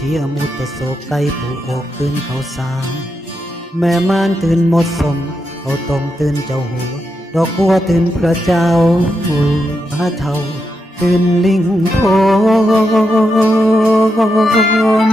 ดีมือเศรษฐีอมุตโศกไกผู้อกตื่นเขาสามแม่ม่านตื่นหมดสม เขาตรงตื่นเจ้าหัว ดอกบัวตื่นพระเจ้าพระเท่าตื่นลิงโพน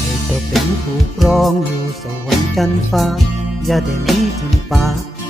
ให้เจ้าเป็นผู้ครองอยู่สวรรค์จันทร์ฟ้า อย่าได้มีทิมป่า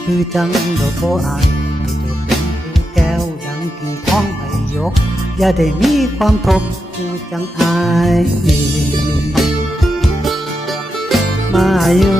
คือจังดอกโบอายให้เจ้าเป็นผู้แก้วดังกิ่ท้องไปยก อย่าได้มีความทบคือจังอาย มาอยู่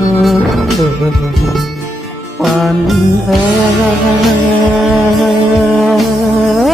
ควันเอ้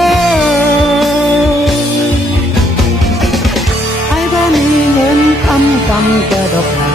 ยไอ้บ่มีเงินคำกำแต่ดอกลา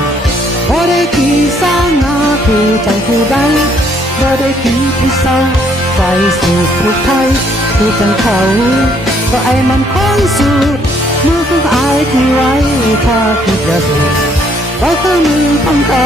บ่ได้ขี่สร้างนาคือใจผู้ใดบ่ได้ขี่พิเศร้าใจสู่ผู้ไทยคือจังเขา ก็ไอ้มันคนสูดมือคืออายที่ไว้ถ้าคิดจะสูดไว้ข้างมือของเขา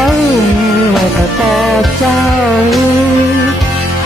มีไว้แต่กอเจ้า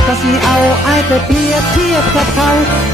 ก็สิเอาไอ้ไปเปรียบเทียบกับเขา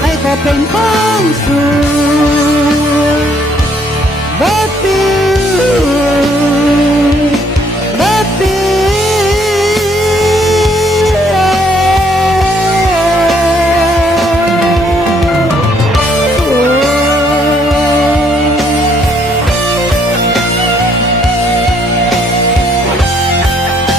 ไอ้ก็เป็นคน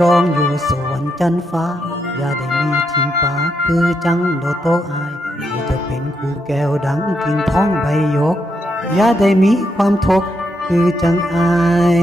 ครองอยู่สวรรค์จันฟ้า อย่าได้มีทิมป่าคือจังโดโตอายให้เธอเป็นคู่แก้วดังกิ่งท้องใบยก อย่าได้มีความทกคือจังอาย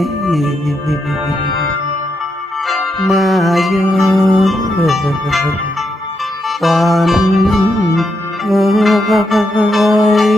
มาอยู่ควันเอ้ย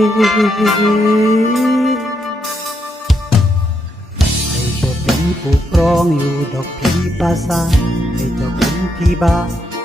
ผู้ครองอยู่ดอกพีปาสาทให้เจ้าเป็นพี่บ้า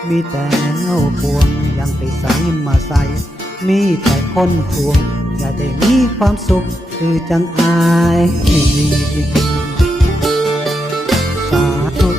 มีแต่แนวพวงยังไปใส่มาใส่ มีแต่คนทวง อย่าได้มีความสุข คือจังอายสาธุ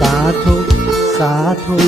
สาธุสาธุ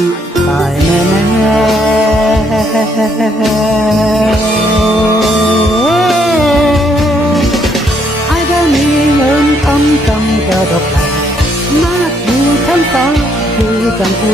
ตายแน่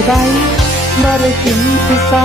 ใดบ่ได้กินพิซซ่า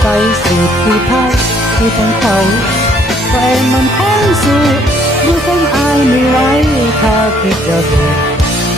ใส่สูตรผู้ไทยคือจังเขาแฟนมันค้องสูตรดูคงอายไม่ไหวถ้าคิดจะสูด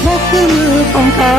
นกคือมือของเขา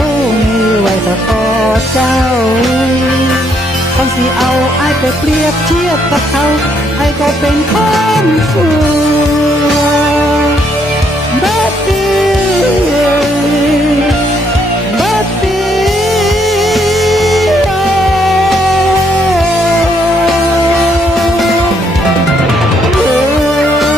มีไว้แต่กอดเจ้าคำสิเอาไอ้ายไปเปรียบเทียบกับเขาไอ้ก็เป็นคนสั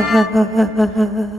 love.